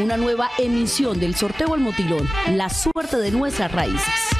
una nueva emisión del sorteo al motilón, la suerte de nuestras raíces.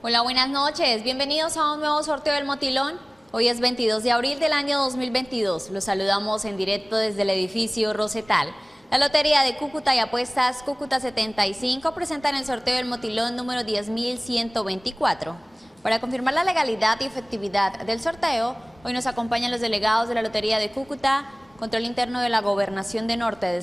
Hola, buenas noches. Bienvenidos a un nuevo sorteo del motilón. Hoy es 22 de abril del año 2022. Los saludamos en directo desde el edificio Rosetal. La Lotería de Cúcuta y Apuestas Cúcuta 75 presentan el sorteo del motilón número 10.124. Para confirmar la legalidad y efectividad del sorteo, hoy nos acompañan los delegados de la Lotería de Cúcuta, Control Interno de la Gobernación de Norte de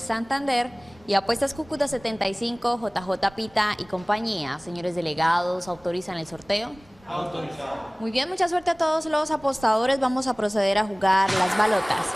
Santander y Apuestas Cúcuta 75, JJ Pita y compañía. Señores delegados, ¿autorizan el sorteo? Autorizado. Muy bien, mucha suerte a todos los apostadores. Vamos a proceder a jugar las balotas.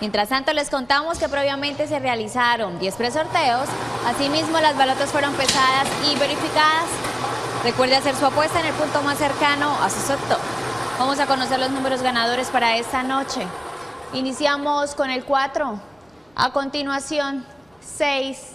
Mientras tanto, les contamos que previamente se realizaron 10 presorteos. Asimismo, las balotas fueron pesadas y verificadas Recuerde hacer su apuesta en el punto más cercano a su sector. Vamos a conocer los números ganadores para esta noche. Iniciamos con el 4, a continuación 6,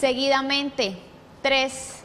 seguidamente 3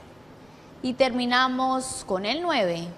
y terminamos con el 9.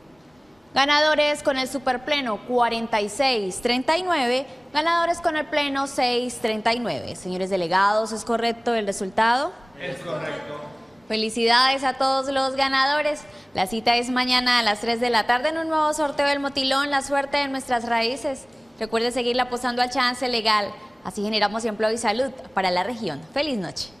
Ganadores con el superpleno 46-39, ganadores con el pleno 6-39. Señores delegados, ¿es correcto el resultado? Es correcto. Felicidades a todos los ganadores. La cita es mañana a las 3 de la tarde en un nuevo sorteo del Motilón, la suerte de nuestras raíces. Recuerde seguirla apostando al chance legal. Así generamos empleo y salud para la región. Feliz noche.